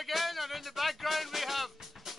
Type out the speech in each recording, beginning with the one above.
again, and in the background we have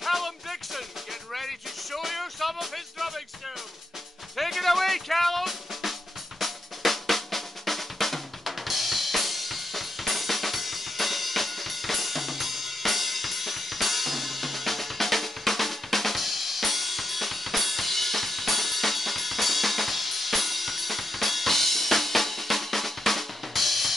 Callum Dickson getting ready to show you some of his drumming skills. Take it away, Callum.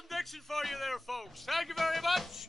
Callum Dickson for you there, folks. Thank you very much.